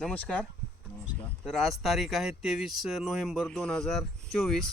नमस्कार. नमस्कार. तर आज तारीख आहे तेवीस नोव्हेंबर दोन हजार चोवीस.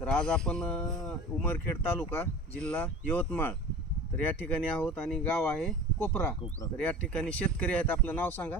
तर आज आपण अ, उमरखेड तालुका जिल्हा यवतमाळ. तर या ठिकाणी आहोत आणि गाव आहे कोपरा. कोपरा. तर या ठिकाणी शेतकरी आहेत आपलं नाव सांगा.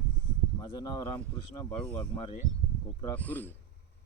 माझं नाव रामकृष्ण बाळू वाघमारे कोपरा खुर्द.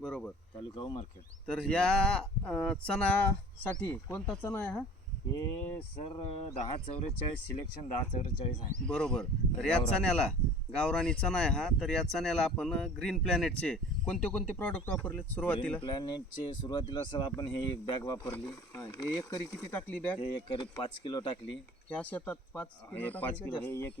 बरोबर. तालुका उमरखेड. तर या अ, चणासाठी कोणता चणा आहे हा? हे सर दहा चौवेचाळीस सिलेक्शन दहा चौवेचाळीस आहे. बरोबर. तर या. चण्याला गावरानी चणा आहे हा. तर या चण्याला आपण ग्रीन प्लॅनेटचे कोणते कोणते प्रॉडक्ट वापरले सुरुवातीला? प्लॅनेटचे सुरुवातीला सर आपण हे एक बॅग वापरली. हा, हे एकरी किती टाकली बॅग हे एकरी पाच किलो टाकली. ह्या शेतात पाच हे किलो पाच टाकली किलो का हे एक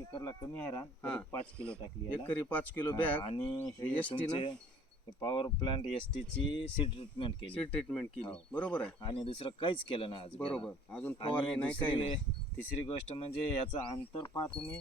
एकरला कमी आहे रान. हा. तरी पाच किलो टाकली जास्त? याला. एकरी पाच किलो हा, बॅग आणि हे ST न? तुमचे पॉवर प्लांट एस ची सीड ट्रीटमेंट केली. सीड ट्रीटमेंट केली. हो. बरोबर आहे. आणि दुसरं काहीच केलं नाही आज बरोबर. अजून फवारणी नाही काही नाही. तिसरी गोष्ट म्हणजे याचं अंतर पहा तुम्ही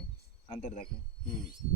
अंतर दाखवा.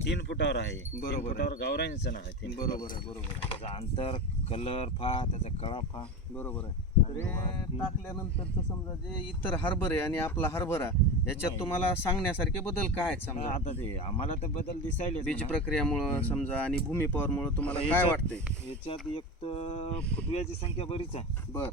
तीन फुटावर आहे. तीन बरोबर आहे. फुटावर गावरांचं आहे तीन बरोबर आहे बरोबर आहे. त्याचं अंतर कलर पहा त्याचा कळा पहा बरोबर आहे. तर हे आणि टाकल्यानंतरचं समजा जे इतर हरभरे आणि आपला हरभरा याच्यात. तुम्हाला सांगण्यासारखे बदल काय आहेत समजा? आता ते आम्हाला तर बदल दिसायले बीज प्रक्रियामुळं समजा आणि भूमी पॉवरमुळं तुम्हाला काय याच्यात- वाटतंय? याच्यात एक तर फुटव्याची संख्या बरीच आहे. बर.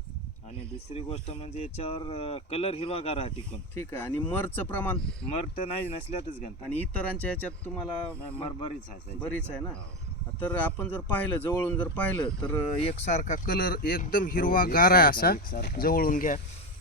आणि दुसरी गोष्ट म्हणजे याच्यावर कलर हिरवागार आहे टिकून. ठीक आहे. आणि मरचं प्रमाण? मर तर नाही नसल्यातच घंटा आणि इतरांच्या ह्याच्यात तुम्हाला मर बरीच आहे. बरीच आहे ना? हो. तर आपण जर पाहिलं जवळून जर पाहिलं तर एकसारखा कलर एकदम हिरवा गार आहे असा. जवळून घ्या.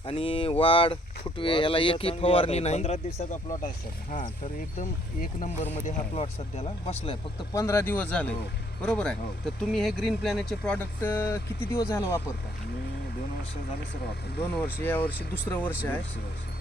आणि वाढ फुटवे याला एकही फवारणी. नाही. पंधरा दिवसाचा प्लॉट आहे सर. हा तर एकदम एक नंबरमध्ये हा. प्लॉट सध्याला बसलाय. फक्त पंधरा दिवस झाले. हो. बरोबर आहे? हो. तर तुम्ही हे ग्रीन प्लॅनेटचे प्रॉडक्ट किती दिवस झालं वापरता? मी दोन वर्ष झाले सर वापर दोन वर्ष या वर्षी दुसरं वर्ष आहे.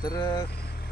तर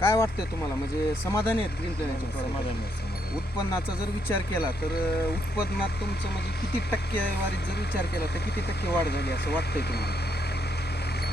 काय वाटतंय तुम्हाला? म्हणजे समाधानी आहेत ग्रीन प्लॅनेटचे प्रॉडक्ट समाधानी. उत्पन्नाचा जर विचार केला तर उत्पन्नात तुमचं म्हणजे किती टक्केवारीत जर विचार केला तर किती टक्के वाढ झाली असं वाटतंय तुम्हाला?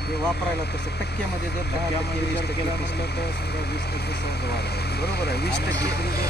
हे वापरायला तसं टक्क्यामध्ये जर दहा टक्के, वीस टक्के, म्हणलं तर समजा वीस टक्के सहज वाढ. बरोबर आहे वीस टक्के. म्हणजे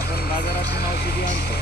आपण बाजारातून औषधी आणतो.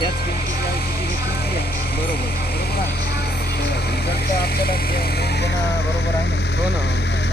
त्याच किमतीची औषधी घेतली ती आहे. बरोबर. बरोबर आहे. आपल्याला बरोबर आहे ना हो ना.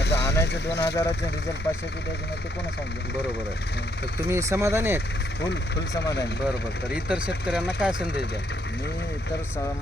तर आणायचे दोन हजाराचे रिझल्ट पाचशेचे द्यायचे नाही ते कोणा सांगेल बरोबर आहे. तर तुम्ही समाधानी आहेत? फुल फुल समाधान. बरोबर. तर इतर शेतकऱ्यांना काय संदेश द्या मी इतर सम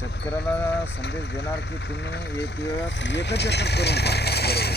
शेतकऱ्याला संदेश देणार की तुम्ही एक वेळास एकच एकच करून पहा. बरोबर.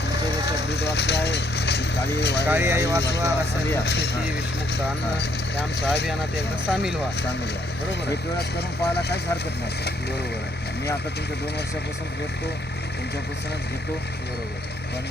तुमचे जसं ब्रीड वाक्य आहे की काळी काळी आई वाचवा असं. शेती विषमुक्त अन्न हे आमच्या अभियानात एकदा सामील व्हा. चांगली आहे. बरोबर आहे. एक वेळास करून पाहायला काहीच हरकत नाही. बरोबर आहे. मी आता तुमच्या दोन वर्षापासून घेतो तुमच्यापासूनच घेतो. बरोबर. पण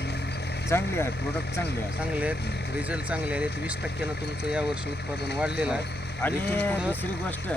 चांगली आहे प्रोडक्ट चांगली आहे चांगले आहेत. रिझल्ट चांगले आहेत वीस टक्क्यानं तुमचं यावर्षी उत्पादन वाढलेलं आहे. आणि इथून पुढं- दुसरी गोष्ट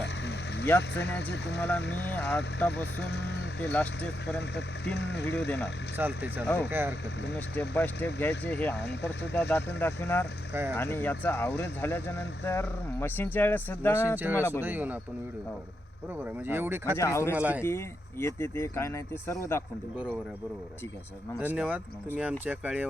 या चण्याचे तुम्हाला मी आतापासून ते लास्ट पर्यंत तीन व्हिडिओ देणार. चालते चालते हो. काय हरकत नाही. तुम्ही स्टेप बाय स्टेप घ्यायचे हे अंतर सुद्धा दाटून दाखविणार. काय हरकत आणि. याचा आवरेज झाल्याच्यानंतर मशीनच्या वेळेस सुद्धा मशीनच्या तुम्हाला वेळेस सुद्धा बोलू. येऊन आपण व्हिडिओ हो. बरोबर आहे म्हणजे. एवढी म्हणजे खात्री average तुम्हाला आहे किती येते ते काय नाही ते सर्व दाखवून देऊ बरोबर आहे बरोबर आहे ठीक आहे सर नमस्कार. धन्यवाद नमस्कार. तुम्ही आमच्या काळी